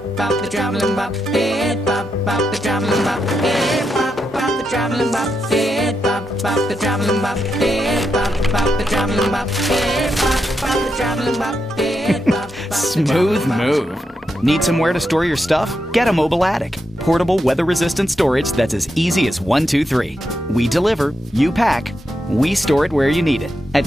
bop bop the traveling bop. Head bop bop the traveling bop. Head bop bop the traveling bop. Head bop bop the traveling bop. Head bop bop the traveling bop. Head bop bop the traveling bop. Head bop Smooth move. Need somewhere to store your stuff? Get a Mobile Attic. Portable, weather resistant storage that's as easy as one, two, three. We deliver, you pack, we store it where you need it, at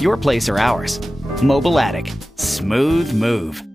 your place or ours. Mobile Attic. Smooth move.